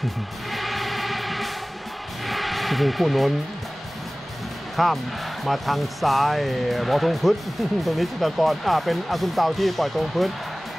จริงคู่น้นข้ามมาทางซ้ายบอลตรงพื้นตรงนี้จิตกรอ่าเป็นอาซุนเตาที่ปล่อยตรงพื้น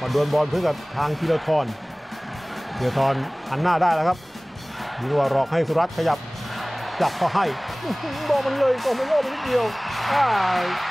มาดวลบอลพื้นกับทางธีรทรธีรทรหันหน้าได้แล้วครับดีว่ารอให้สุรัตขยับจับเขาให้บอลมันเลยตรงไปโลกนิดเดียว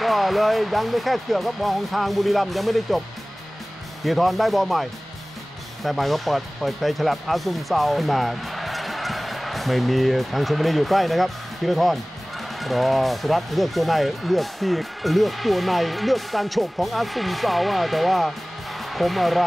ก็เลยยังได้แค่เกือบครับบอลของทางบุรีรัมย์ยังไม่ได้จบธีรทรได้บอลใหม่ แต่ใหม่ก็เปิดเปิดไปฉลับอาซุมเซาขึ้นมา ไม่มีทางชมบุรีอยู่ใกล้นะครับธีรทรรอสุรัตน์เลือกตัวในเลือกที่เลือกตัวในเลือกการโฉบของอาซุมเซาอะแต่ว่าคมอะไร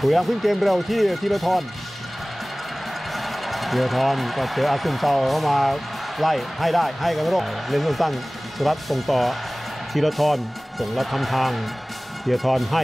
พยายามขึ้นเกมเร็วที่ธีรทรธีรทรก็เจออาซุมเซาเข้ามาไล่ให้ได้ให้กันไม่รอดเล่นสั้นๆสุรัตน์ส่งต่อธีรทรส่งแล้วทำทางธีรทรให้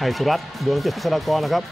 ให้สุรัตน์ดวงเจ็ดศรกรนะครับ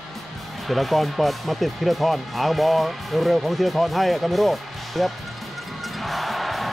เจรกรเปิดมาติดธีรทรหาบอลเร็วๆของธีรทรให้กาเมโร่ครับ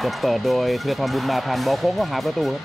จะเปิดโดยธีรทรบุญมาทันบอลโค้งก็หาประตูครับ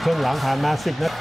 เครื่องหลังผ่านมา 10นัด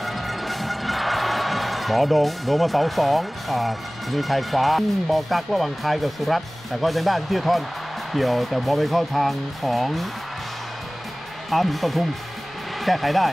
บอลโดงโดงมาเสาสองอ่ามีชายขวาบอลกักระหว่างไทยกับสุรัตน์แต่ก็ยังได้ธีรทรเกี่ยวแต่บอลไปเข้าทางของอาร์มปทุม แก้ไขได้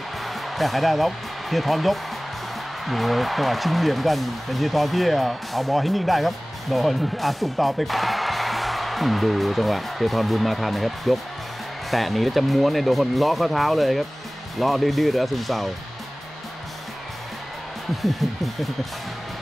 แก้ไขได้แล้วธีรทรยกโอ้โหจังหวะชิงเหลี่ยมกัน เป็นธีรทรที่เอาบอลให้นิ่งได้ครับ โดนอาร์สุมต่อไปอืมดูจังหวะธีรทรบุญมาทันนะครับ ยกแตะหนีแล้วจะม้วนเนี่ยโดนล้อข้อเท้าเลยครับล้อดื้อๆแล้วซึมเศร้า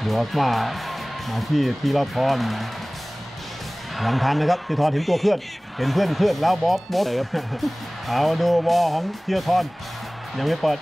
เดี๋ยวมา มาที่ทีละทรหลังทันนะครับทีทรเห็นตัวเคลื่อน เห็นเพื่อนเคลื่อนแล้วบอสบดเลยครับเอาดูบอลของทีละทรยังไม่เปิด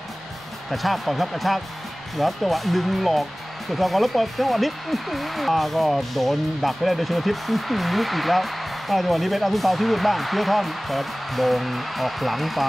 กระชากก่อนครับกระชาก แล้วจังหวะดึงหลอกกดก่อนแล้วเปิดจังหวะนี้าก็โดนดักไปได้โดยชนทิพย์ลุกอีกแล้วจังหวะนี้เป็นอาซุนเตาที่มืดบ้างทีละทรเปิดโด่งออกหลังไป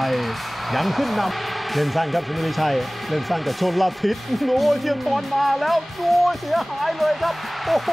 ยังขึ้นนำเล่นสั้นครับคุณวิชัยเล่นสั้นกับชนละทิศโอ้ยเทียมตอนมาแล้วโอ้ยเสียหายเลยครับโอ้โห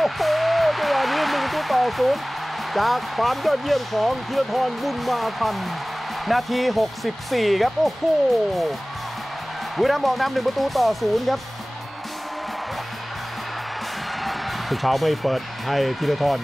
จังหวะนี้หนึ่งตูต่อศูนย์จากความยอดเยี่ยมของธีรทรบุญมาทัน นาที 64 ครับ โอ้โห บุรีรัมย์บอกนำหนึ่งประตูต่อศูนย์ครับสุชาวไม่เปิดให้ธีรทร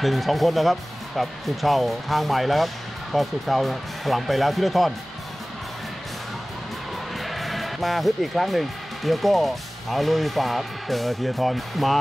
หนึ่งสองคนนะครับกับสุชาวทางใหม่แล้วครับก็สุชาวถลำไปแล้วธีรทรมาฮึดอีกครั้งหนึ่งเดียโก้เอาลุยฝ่าเจอธีรทรมา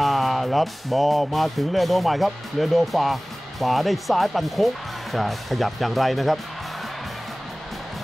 รับบอลมาถึงเรโดใหม่ครับเรโดฝ่าฝ่าได้ซ้ายปั่นโค้งจะขยับอย่างไรนะครับ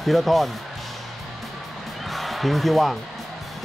ธีรทรทิ้งที่ว่าง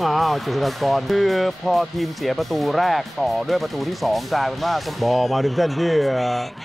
อ้าวเจษฎากรคือพอทีมเสียประตูแรกต่อด้วยประตูที่ 2 กลายเป็นว่าสมบอลมาถึงเส้นที่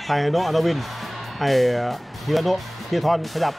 ไทยโนะอนาวินให้ทีละโนะทีทอนขยับ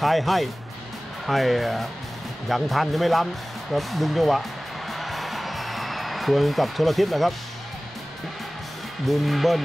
ทายให้ให้ยังทันยังไม่ล้ำแล้วดึงจังหวะส่วนกับชลทิศนะครับ ดุนเบิ้ล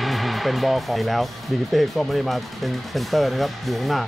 อื้อหือเป็นบอลของอีกแล้วดิกิเต้ก็ไม่ได้มาเป็นเซนเตอร์นะครับอยู่ข้างหน้า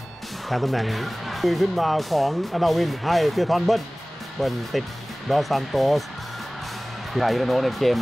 แทนตำแหน่งคุยขึ้นมาของอนาวินให้เทียทอนเบิ้ลเบิ้ลติดดอสซานโตสไทยโนในเกม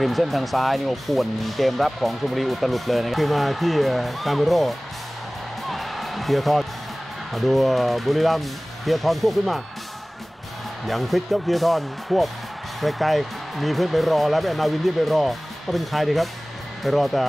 ริมเส้นทางซ้ายนี่โอ้ป่วนเกมรับของชลบุรีอุตลุดเลยนะครับคือมาที่กาเมโร่เทียทอนมาดูบุรีรัมย์เทียทอนควบขึ้นมา อย่างฟิตครับเทียทอนควบไกลๆมีเพื่อนไปรอแล้วเป็นนาวินที่ไปรอ ก็เป็นใครดีครับ ไปรอแต่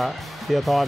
เทียทอน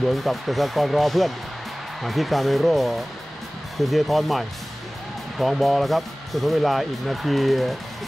ดวลกับเกษตรกรรอเพื่อน มาที่กาเมโร่คือเทียทอนใหม่กองบอลแล้วครับสุดทเวลาอีกนาที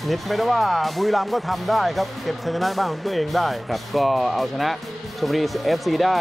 นิดไม่ได้ว่าบุรีรัมย์ก็ทำได้ครับ เก็บชนะบ้างของตัวเองได้ ครับก็เอาชนะชมบุรี FC ได้